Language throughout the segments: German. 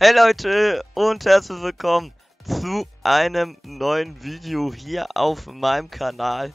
Hey Leute und herzlich willkommen zu einem neuen Video hier auf meinem Kanal.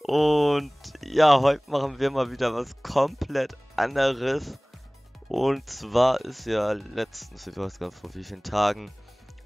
Und ja, heute machen wir mal wieder was komplett anderes. Und zwar ist ja letztens, ich weiß gar nicht vor wie vielen Tagen,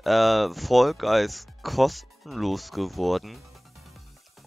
äh, Fall Guys kostenlos geworden.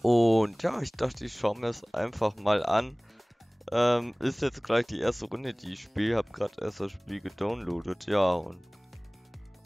Und ja, ich dachte, ich schaue mir es einfach mal an. Ähm, ist jetzt gleich die erste Runde, die ich spiele. Hab gerade erst das Spiel gedownloadet, ja, und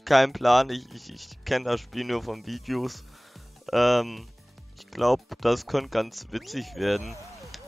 kein Plan. Ich, ich, ich kenne das Spiel nur von Videos. Ähm, ich glaube, das könnte ganz witzig werden.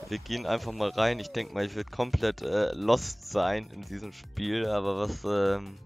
Wir gehen einfach mal rein. Ich denke mal, ich werde komplett äh, lost sein in diesem Spiel. Aber was, ähm,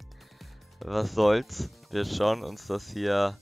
was soll's. Wir schauen uns das hier...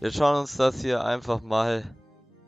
Wir schauen uns das hier einfach mal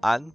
an.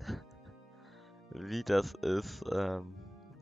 Wie das ist. Ähm,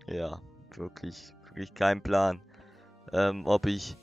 ja, wirklich, wirklich kein Plan. Ähm, ob ich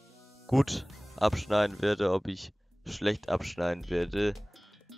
gut abschneiden werde, ob ich schlecht abschneiden werde.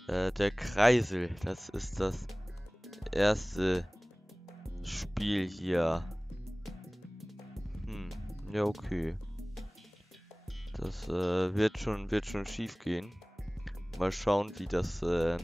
Äh, der Kreisel, das ist das erste Spiel hier. Hm, ja okay. Das äh, wird schon wird schon schief gehen. Mal schauen, wie das äh,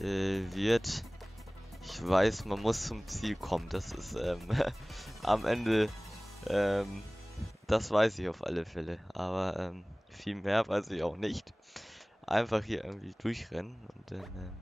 äh, wird. Ich weiß, man muss zum Ziel kommen. Das ist ähm, am Ende ähm, das weiß ich auf alle Fälle. Aber ähm, viel mehr weiß ich auch nicht. Einfach hier irgendwie durchrennen und dann. Ähm,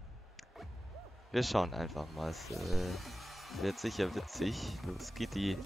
wir schauen einfach mal. Es äh, wird sicher witzig. Los geht die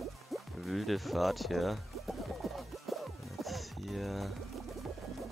wilde Fahrt hier. Jetzt hier.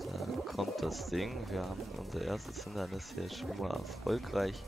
Da kommt das Ding. Wir haben unser erstes Hindernis hier schon mal erfolgreich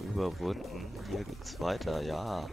überwunden. Hier geht's weiter. Ja.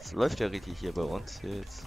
Es läuft ja richtig hier bei uns. Hier jetzt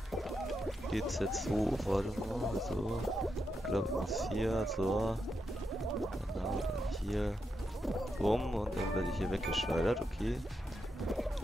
geht's jetzt hoch. Warte mal, so. Ich glaube bis hier, so. Genau, dann hier rum und dann werde ich hier weggeschleudert, okay.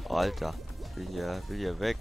Alter, ich will hier, will hier weg.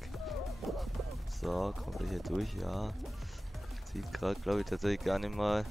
So, kommt er hier durch, ja. Sieht gerade, glaube ich, tatsächlich gar nicht mal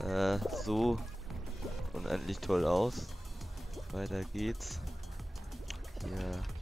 äh, so unendlich toll aus. Weiter geht's. Hier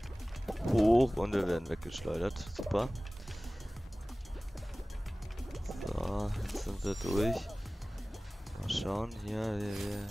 hoch und wir werden weggeschleudert. Super. So, jetzt sind wir durch. Mal schauen hier. Wir, wir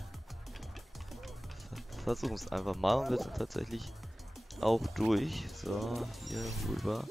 versuchen es einfach mal und wir sind tatsächlich auch durch. So, hier rüber.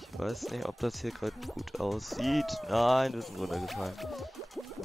Ich weiß nicht, ob das hier gerade gut aussieht. Nein, wir sind runtergefallen.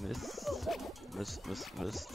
Mist. Mist, Mist, Mist.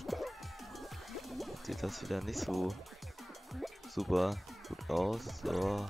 Sieht das wieder nicht so super gut aus. So.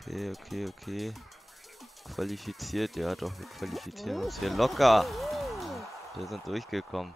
Okay, okay, okay. Qualifiziert, ja doch, wir qualifizieren uns hier locker. Wir sind durchgekommen.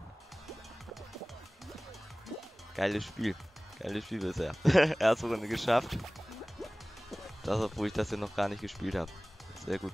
Geiles Spiel. Geiles Spiel bisher. Erste Runde geschafft. Das, obwohl ich das hier noch gar nicht gespielt habe. Sehr gut.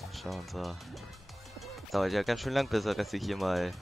Mal schauen, so. Dauert ja ganz schön lang, bis er sich hier mal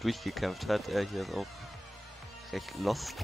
durchgekämpft hat. Er hier ist auch recht lost.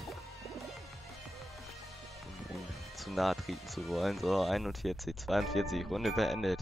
Um ihm zu nahe treten zu wollen. So, 41, 42, Runde beendet.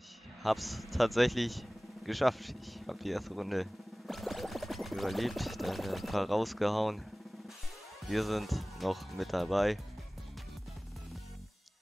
Ich hab's tatsächlich geschafft. Ich habe die erste Runde überlebt, dann ein paar rausgehauen. Wir sind noch mit dabei.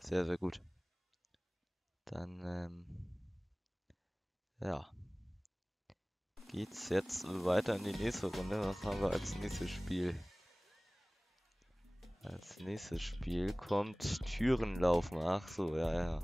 Sehr, sehr gut. Dann, ähm, ja geht's jetzt weiter in die nächste Runde. Was haben wir als nächstes Spiel? Als nächstes Spiel kommt Türen laufen. Ach so, ja, ja.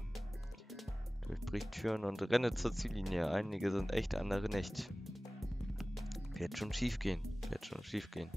Durchbricht Türen und renne zur Ziellinie. Einige sind echt, andere nicht. Wird schon schief gehen. Wird schon schief gehen.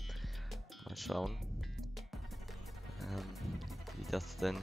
Mal schauen, ähm, wie das denn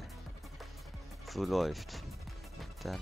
so läuft. Und dann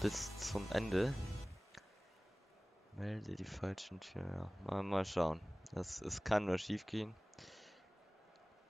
bis zum Ende Melde die falschen Türen. Ja, mal, mal schauen. Das, es kann nur schief gehen.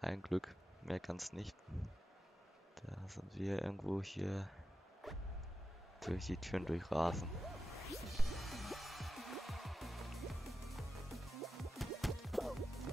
Ein Glück. Mehr kann es nicht. Da sind wir irgendwo hier durch die Türen durchrasen.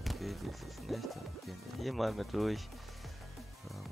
Okay, dies ist nicht. Dann gehen wir hier mal mit durch.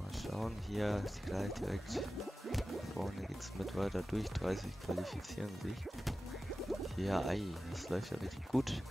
Mal schauen. Hier gleich direkt vorne geht's mit weiter durch. 30 qualifizieren sich. Ja, ei, das läuft ja richtig gut.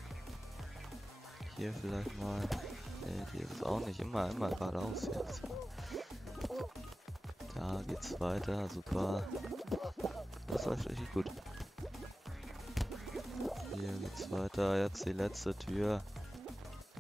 Hier vielleicht mal. Ne, hier ist auch nicht immer, immer geradeaus jetzt. Ja, geht's weiter, super. Das läuft richtig gut. Hier geht's weiter, jetzt die letzte Tür.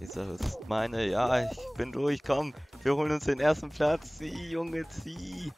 Die Sache ist meine, ja, ich bin durch, komm. Wir holen uns den ersten Platz. Zieh, Junge, zieh.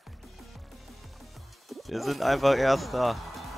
Wir sind einfach Erster.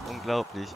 Unglaublich.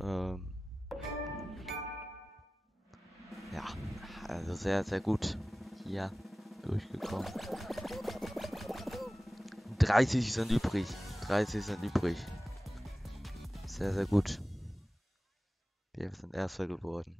Ähm ja, also sehr, sehr gut hier durchgekommen. 30 sind übrig. 30 sind übrig. Sehr, sehr gut. Wir sind Erster geworden.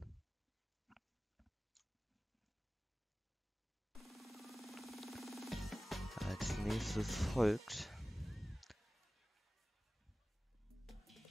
Als nächstes folgt.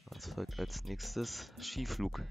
Was folgt als nächstes? Skiflug.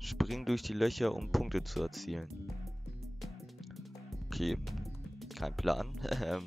Spring durch die Löcher, um Punkte zu erzielen. Okay. Kein Plan.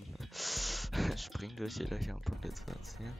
Spring durch die Löcher, um Punkte zu erzielen.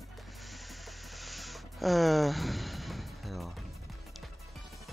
Äh, ja.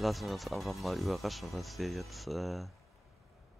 Lassen wir uns einfach mal überraschen, was hier jetzt äh,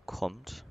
kommt.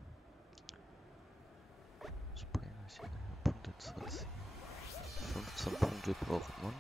Spring durch die Löcher, um Punkte zu erzielen. 15 Punkte braucht man.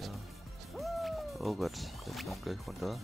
Ja. Oh Gott, der fliegt gleich runter.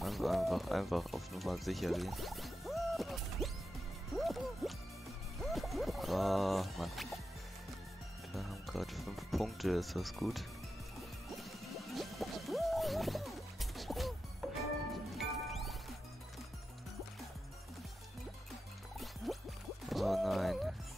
Also einfach, einfach auf Nummer sicher gehen. Ah, Mann. Wir haben gerade 5 Punkte, ist das gut?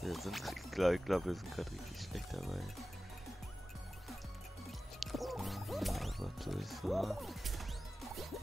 Wir sind, klar, ich glaube, wir sind gerade richtig schlecht dabei.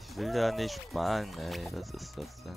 Ich will da nicht sparen, ey, was ist das denn?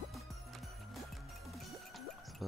So.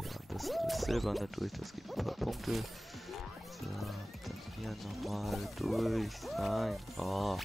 am besten das Silberne durch, das gibt ein paar Punkte. So, dann hier nochmal durch. Nein, oh.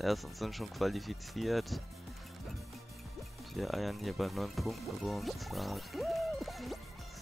Erstens sind schon qualifiziert. Wir eiern hier bei 9 Punkten rum. Zack.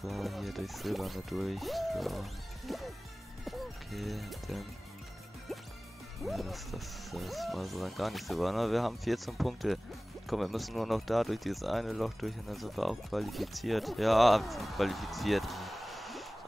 So, hier durch Silberne durch. So. Okay, dann. Ja, das, das, das war so dann gar nicht so war. Ne? Wir haben 14 Punkte. Komm, wir müssen nur noch da durch dieses eine Loch durch und dann sind wir auch qualifiziert. Ja, qualifiziert.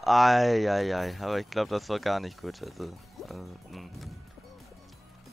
Eieiei, aber ich glaube, das war gar nicht gut. Also, also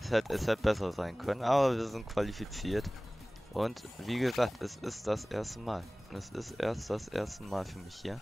es hätte, es hätte besser sein können, aber wir sind qualifiziert. Und wie gesagt, es ist das erste Mal. Es ist erst das erste Mal für mich hier.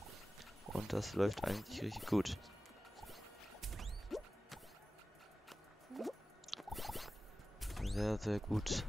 Und das läuft eigentlich richtig gut. Sehr, sehr gut.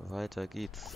Weiter geht's.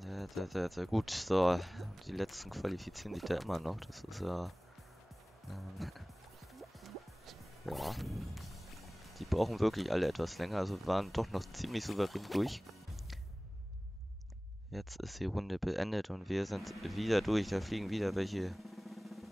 Sehr, sehr, sehr, sehr gut. So, die letzten qualifizieren sich da immer noch. Das ist ja... Ähm, ja. Die brauchen wirklich alle etwas länger. Also waren doch noch ziemlich souverän durch. Jetzt ist die Runde beendet und wir sind wieder durch. Da fliegen wieder welche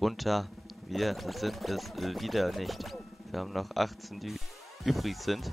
runter. Wir sind es wieder nicht. Wir haben noch 18, die übrig sind.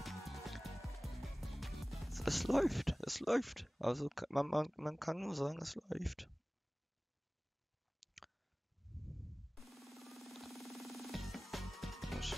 Es, es läuft, es läuft. Also man, man, man kann nur sagen, es läuft.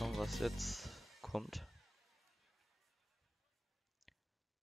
Schauen, was jetzt kommt.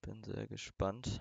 Bin sehr gespannt.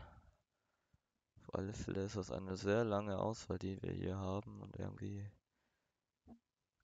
Auf alle Fälle ist das eine sehr lange Auswahl, die wir hier haben und irgendwie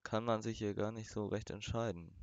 kann man sich hier gar nicht so recht entscheiden.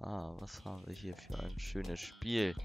Ah, was haben wir hier für ein schönes Spiel?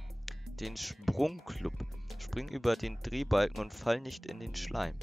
Den Sprungclub. Spring über den Drehbalken und fall nicht in den Schleim.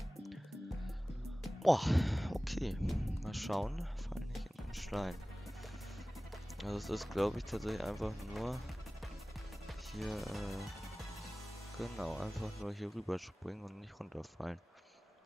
Boah, okay. Mal schauen. Fall nicht in den Schleim. Also es ist, glaube ich, tatsächlich einfach nur hier, äh, genau, einfach nur hier rüber springen und nicht runterfallen.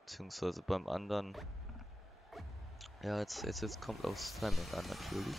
Beziehungsweise beim anderen, ja, jetzt, jetzt, jetzt kommt aufs Timing an, natürlich.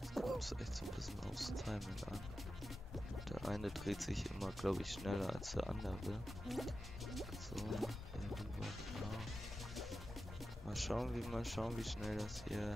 Jetzt kommt es echt so ein bisschen aufs Timing an. Der eine dreht sich immer, glaube ich, schneller als der andere. So, genau. Mal schauen, wie mal schauen, wie schnell das hier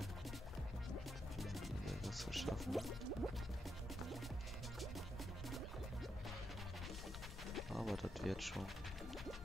aber das wird schon.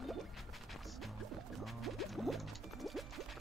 So, hier.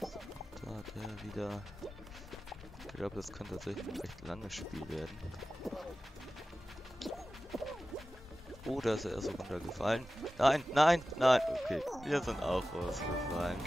So, da, der wieder. Ich glaube, das kann tatsächlich ein recht langes Spiel werden. Oh, da ist er so runtergefallen. Nein, nein, nein. Okay, wir sind auch rausgefallen.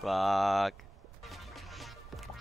Fuck.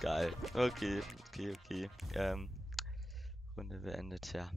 Geil. Okay, okay, okay. Ähm, Runde beendet, ja.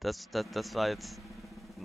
Das, das, das war jetzt,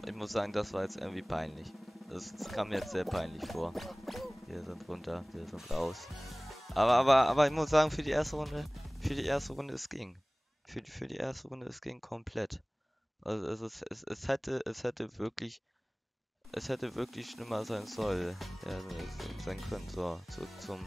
ich muss sagen, das war jetzt irgendwie peinlich. Das, das kam mir jetzt sehr peinlich vor. Wir sind runter, wir sind raus. Aber, aber, aber ich muss sagen, für die erste Runde, für die erste Runde es ging. Für die, für die erste Runde es ging komplett. Also es, ist, es, es hätte, es hätte wirklich, es hätte wirklich schlimmer sein soll, ja, sein können. So, zurück zum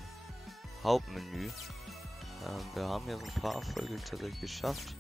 Hauptmenü. Ähm, wir haben ja so ein paar Erfolge tatsächlich geschafft.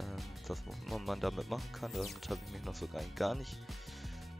Ähm, das, was man damit machen kann, damit habe ich mich noch so gar nicht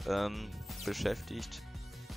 ähm, beschäftigt.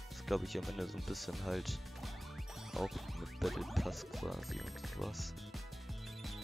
Das glaube ich am Ende so ein bisschen halt auch mit Battle Pass quasi und sowas.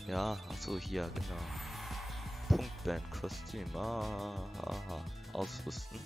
Ja, achso, hier, genau. Punktband, Kostüm, ah, aha, ausrüsten.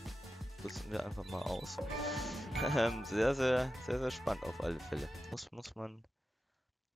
Rüsten wir einfach mal aus. Ähm, sehr, sehr, sehr, sehr spannend auf alle Fälle. Muss, muss man,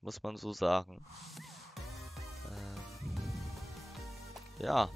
muss man so sagen. Ja.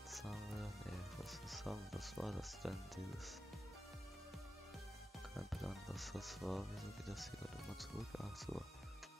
Jetzt haben wir, nee, was, was haben, was war das denn, dieses? Kein Plan, was das war. Wieso geht das hier gerade immer zurück? Ach so.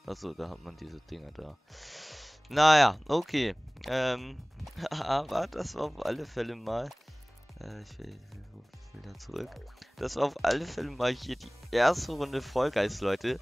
Achso, da hat man diese Dinger da. Naja, okay. Ähm, aber das war auf alle Fälle mal. Äh, ich will, da zurück. Das war auf alle Fälle mal hier die erste Runde Vollgeist, Leute.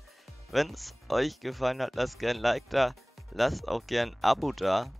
Wenn es euch gefallen hat, lasst gerne ein Like da. Lasst auch gerne ein Abo da,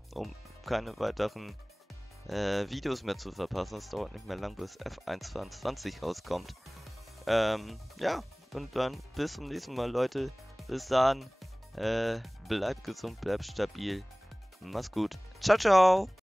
keine weiteren äh, Videos mehr zu verpassen. Es dauert nicht mehr lang, bis F122 rauskommt. Ähm, ja, und dann bis zum nächsten Mal, Leute. Bis dann. Äh, bleibt gesund, bleibt stabil. Mach's gut. Ciao, ciao.